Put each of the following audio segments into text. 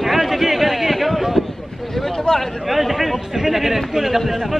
تعال دقيقة دقيقة تعال دحين دحين إحنا بنقول القسم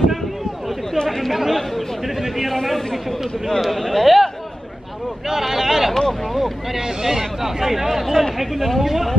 والدكتور احمد محمود ثلاث مدينه ما عندك شفتوه نور على العالم طيب هو اللي حيقول لنا هو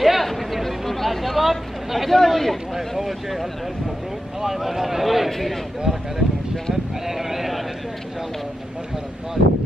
Yeah. طيب طيب اول شيء الف الف مبروك بارك عليكم الشهر ان شاء الله المرحله القادمه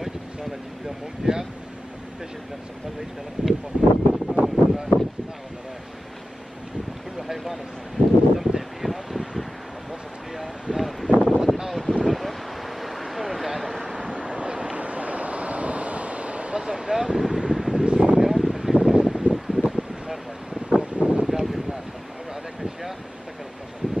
تفتكر القسم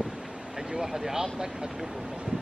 حيجي واحد يعاطلك حتقول له القسم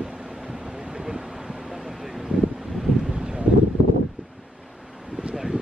وتقول القسم زي كذا. ان شاء الله طيب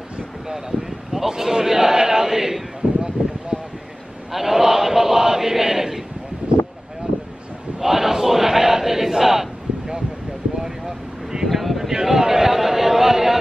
اقسم بالله العظيم أقسم بالله العظيم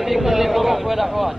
في كل الظروف والاحوال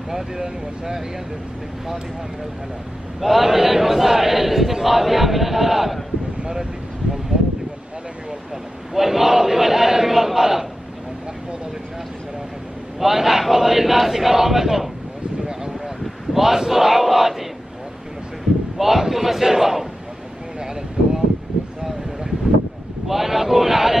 باذلا وساعيا لاستنقاذها من الهلاك باذلا وساعيا لاستنقاذها من الهلاك والمرض والمرض والالم والقلق والمرض والالم والقلق وان احفظ للناس كرامتهم وان احفظ للناس كرامتهم واستر عوراتهم واستر عوراتهم واكتم سرهم واكتم سرهم وان اكون على الدوام بوسائل رحمه الله وان اكون على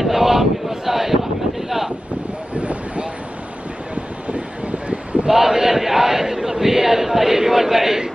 الدوام بوسائل رحمه الله باذلا الرعايه الطبية للقريب والبعيد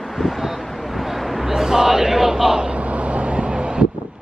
للصالح والخاطئ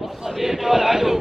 والصديق والعدو.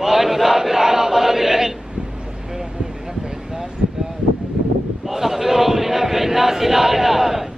ونثابر على طلب العلم. سخره لنفع الناس لا إله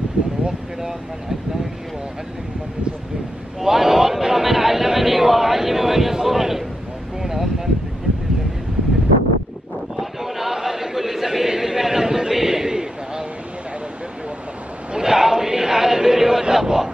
والتقوى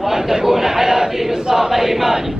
وأن تكون حياتي مصداق إيماني.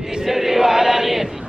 في سري وعلانيتي.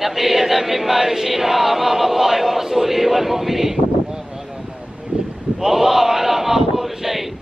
نقية مما يشينها أمام الله ورسوله والمؤمنين نقية مما يشينها امام الله ورسوله والمؤمنين والله على ما أقول شهيد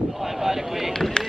الله يبارك فيك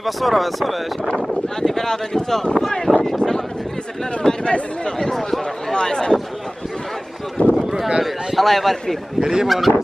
نبغى صورة صورة يا شباب. يعطيك العافيه دكتور. تدريسك لنا بمعرفتك دكتور الله يسلمك. مبروك عليك الله يبارك فيك. قريبة ولا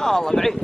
آه والله بعيد.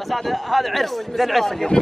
بس هذا هذا عرس. ذا العرس اليوم.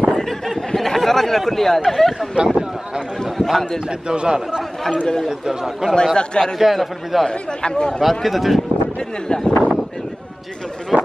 إحنا حقرقنا الكليه هذه. الحمد لله. الحمد لله. الحمد لله. جدة وزارة الحمد لله. جدة وزارة الله يجزاك كلنا خير. حكينا في البداية. الحمد لله. بعد كده تجي. بإذن الله. تجيك الفلوس.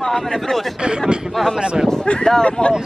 ما همنا فلوس ما همنا فلوس لا ما هو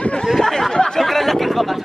شكرا لك فقط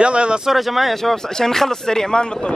يلا يلا صورة جماعية يا شباب عشان نخلص سريع ما نطول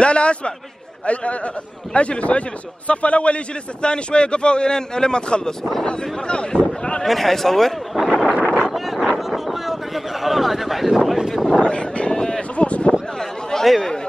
لا لا اسمع اجلسوا اجلسوا الصف الأول يجلس الثاني شوية قفوا لين لما تخلص من حيصور؟ Eh,